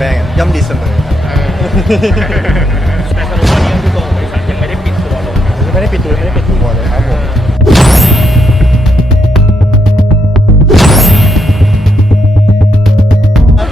แปลงอะย่อมดีเสมอครับแต่สรุปตอนนี้คือตัวของบริษัทยังไม่ได้ปิดตัวลงนะไม่ได้ปิดตัวไม่ได้ปิดตัวเลยครับผม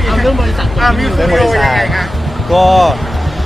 เอาเรื่องบริษัทก่อนอ่ามิวสิเรื่องโอบริษัยังทไงคะก็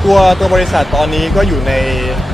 ตัวตัวบริษัทตอนนี้ก็อยู่ใน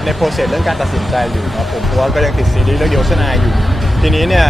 ในโปรเซสเรื่องการตัดสินใจอยู่ครับผมเพราะว่าก็ยังติดซีรีส์เรื่องเดียวชนาอยู่ ทีนี้เนี่ย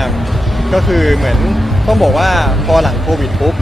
ก็คือเหมือนต้องบอกว่าพอหลังโควิดปุ๊บ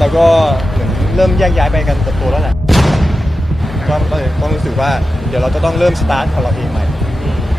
เราก็เหมือนเริ่มแยกย้ายไปกันเติบโตแล้วแหละก็ก็เลยต้องรู้สึกว่าเดี๋ยวเราจะต้องเริ่มสตาร์ทของเราเองใหม่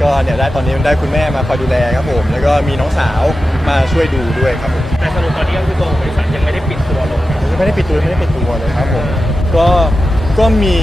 ก็เนี่ยได้ตอนนี้ได้คุณแม่มาคอยดูแลครับผม แล้วก็มีน้องสาวมาช่วยดูด้วยครับผมแต่สรุปตอนนี้คือตัวของบริษัทยังไม่ได้ปิดตัวลงนะไม่ได้ปิดตัวไม่ได้ปิดตัวเลยครับผมก็ก็มี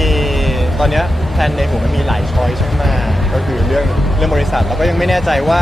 ตอนเนี้ยแพลนในหัวมันมีหลายช้อยช่างมากก็คือเรื่องเรื่องบริษัทเราก็ยังไม่แน่ใจว่า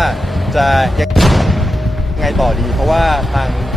จะยังไงต่อดี เพราะว่าทางอะผู้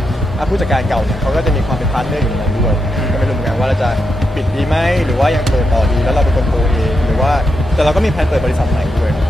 จัดการเก่าเนี่ยเขาก็จะมีความเป็นพาร์ทเนอร์อยู่ในนั้นด้วยก็ไม่รู้เหมือนกันว่าเราจะปิดดีไหมหรือว่ายังเปิดต่อดีแล้วเราเป็นคนโตเองหรือว่าแต่เราก็มีแผนเปิดบริษัทใหม่ด้วยครับ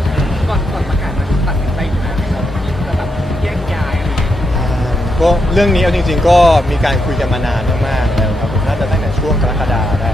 ก่อนก่อนประกาศมันตัดสินใจอยู่นะให้เราจะแบบแยกย้ายอะไรอย่างเงี้ยก็เรื่องนี้เอาจริง ๆ ก็มีการคุยกันมานานมากๆแล้วครับผมน่าจะตั้งแต่ช่วงกรกฎาได้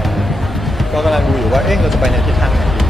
ก็กำลังดูอยู่ว่าเอ๊ะเราจะไปในทิศทางไหนดี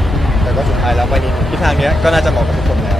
แต่ก็สุดท้ายแล้ววันนี้ทิศทางเนี้ยก็น่าจะเหมาะกับทุกคนแล้วแล้ว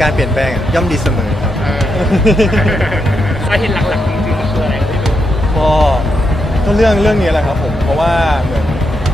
กว่าการเปลี่ยนแปลงอะย่อมดีเสมอครับ เออสาเหตุหลักๆจริงๆมันคืออะไรครับพี่ดูก็ก็เรื่องเรื่องนี้แหละครับผม เพราะว่าเหมือน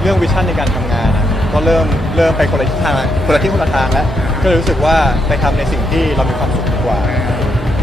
เรื่องวิชั่นในการทำงานอะก็เริ่มเริ่มไปคนละทิศทางคนละที่คนละทางแล้ว ก็เลยรู้สึกว่าไปทำในสิ่งที่เรามีความสุขดีกว่า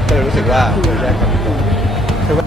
ก็เลยรู้สึกว่าเออแยกกันดีกว่าคือว่า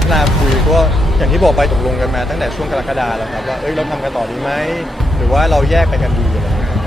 เวลาคุยก็อย่างที่บอกไปตกลงกันมาตั้งแต่ช่วงกรกฎาแล้วครับว่าเอ้ยเราทำกันต่อดีไหมหรือว่าเราแยกไปกันดีอะไรอย่างเงี้ยครับ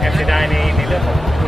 แอบเสียดายในในเรื่องของทุนที่เราลงทุน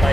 ไป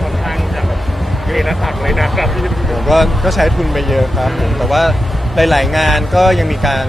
ค่อนข้างจะแบบเยอะนะตักเลยนะครับพี่ผมก็ก็ใช้ทุนไปเยอะครับผมแต่ว่าหลายๆงานก็ยังมีการ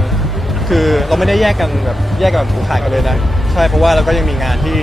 คือเราไม่ได้แยกกันแบบแยกกันแบบผูกขาดกันเลยนะใช่เพราะว่าเราก็ยังมีงานที่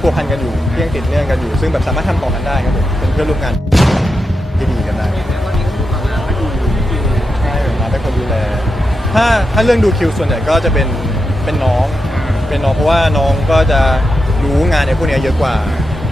พัวพันกันอยู่ที่ยังติดเนื่องกันอยู่ ซึ่งแบบสามารถทำต่อกันได้ครับผมเป็นเพื่อนร่วมงานที่ดีกันได้ใช่ผมมาเป็นคนดูแลถ้าถ้าเรื่องดูคิวส่วนใหญ่ก็จะเป็นเป็นน้อง เป็นน้องเพราะว่าน้องก็จะ รู้งานในพวกเนี้ยเยอะกว่า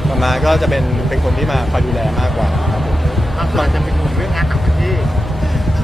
มามาก็จะเป็นเป็นคนที่มาคอยดูแลมากกว่าครับผมบางคนอาจจะเป็นห่วงเรื่องงานต่างประเทศ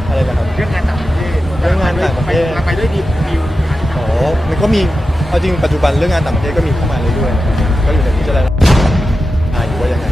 อะไรนะครับ เรื่องงานต่างประเทศเรื่องงานต่างประเทศเราไปด้วยดีดีลอ๋อมันก็มีเอาจริงปัจจุบันเรื่องงานต่างประเทศก็มีเข้ามาเรื่อยๆนะครับก็อยู่ในวิจารณญาณอยู่ว่ายังไง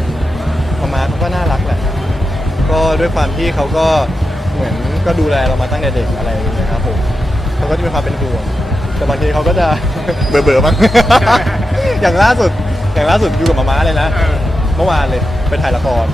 มามาเขาก็น่ารักแหละก็ด้วยความที่เขาก็เหมือนก็ดูแลเรามาตั้งแต่เด็กอะไรอย่างเงี้ยครับผมเขาก็จะมีความเป็นห่วงแต่บางทีเขาก็จะ เบื่อเบื่อๆบ้าง อย่างล่าสุดอย่างล่าสุดอยู่กับมาม้าเลยนะเออ เมื่อวานเลยไปถ่ายละคร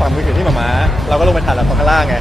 ฝั่งมือถือที่มาม้า เราก็ลงไปถ่ายละครข้างล่างไง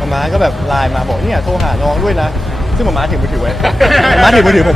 มาม้าก็แบบไลน์มาบอกเนี่ยโทรหาน้องด้วยนะ ซึ่งมาม้าถือมือถือไว้ มาม้าถือมือถือผม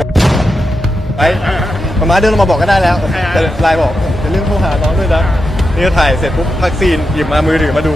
ไปมาม้าเดินลงมาบอกก็ได้แล้วแต่ไลน์บอกเป็นเรื่องโทรหาน้องด้วยนะนี่ก็ถ่ายเสร็จปุ๊บพักซีนหยิบมามือถือมาดู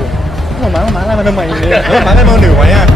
มาม้ามาม้าไลน์มาทำไมเนี่ยแล้วมาม้าได้มือถือไว้อะ